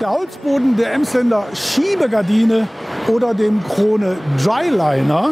Der Holzboden der Emsländer Schiebegardine oder dem Krone Dryliner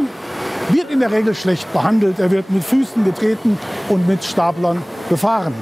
wird in der Regel schlecht behandelt. Er wird mit Füßen getreten und mit Staplern befahren.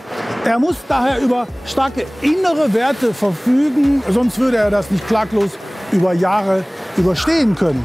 Er muss daher über starke innere Werte verfügen, sonst würde er das nicht klaglos über Jahre überstehen können.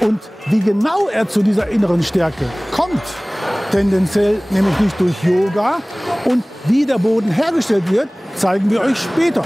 Und wie genau er zu dieser inneren Stärke kommt, tendenziell nämlich nicht durch Yoga und wie der Boden hergestellt wird, zeigen wir euch später.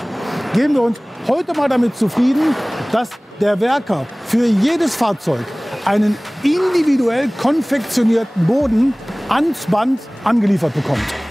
Geben wir uns heute mal damit zufrieden, dass der Werker für jedes Fahrzeug einen individuell konfektionierten Boden ans Band angeliefert bekommt.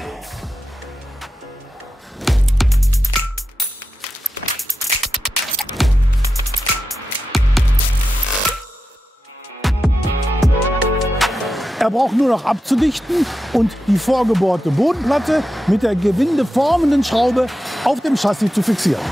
Er braucht nur noch abzudichten und die vorgebohrte Bodenplatte mit der gewindeformenden Schraube auf dem Chassis zu fixieren.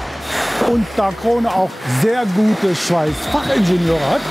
Und da Krone auch sehr gute Schweißfachingenieure hat,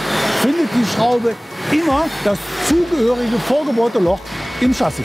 findet die Schraube immer das zugehörige vorgebohrte Loch im Chassis.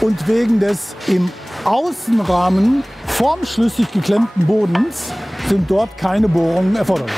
Und wegen des im Außenrahmen formschlüssig geklemmten Bodens sind dort keine Bohrungen erforderlich.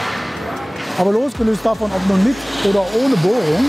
Aber losgelöst davon, ob nun mit oder ohne Bohrung,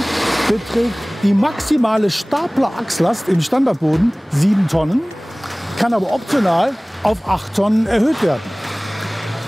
beträgt die maximale Staplerachslast im Standardboden 7 Tonnen, kann aber optional auf 8 Tonnen erhöht werden.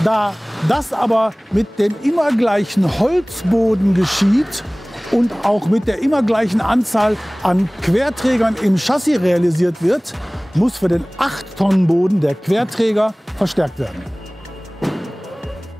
Da das aber mit dem immer gleichen Holzboden geschieht und auch mit der immer gleichen Anzahl an Querträgern im Chassis realisiert wird, muss für den 8-Tonnen-Boden der Querträger verstärkt werden.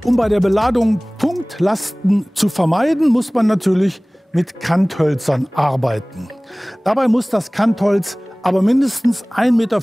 Um bei der Beladung Punktlasten zu vermeiden, muss man natürlich mit Kanthölzern arbeiten. Dabei muss das Kantholz aber mindestens 1,50 Meter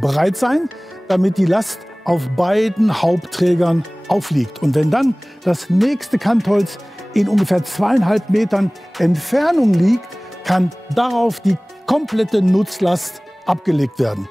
breit sein, damit die Last auf beiden Hauptträgern aufliegt. Und wenn dann das nächste Kantholz in ungefähr zweieinhalb Metern Entfernung liegt, kann darauf die komplette Nutzlast abgelegt werden.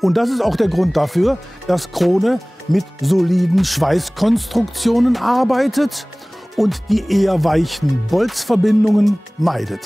Und das ist auch der Grund dafür, dass Krone mit soliden Schweißkonstruktionen arbeitet und die eher weichen Bolzverbindungen meidet.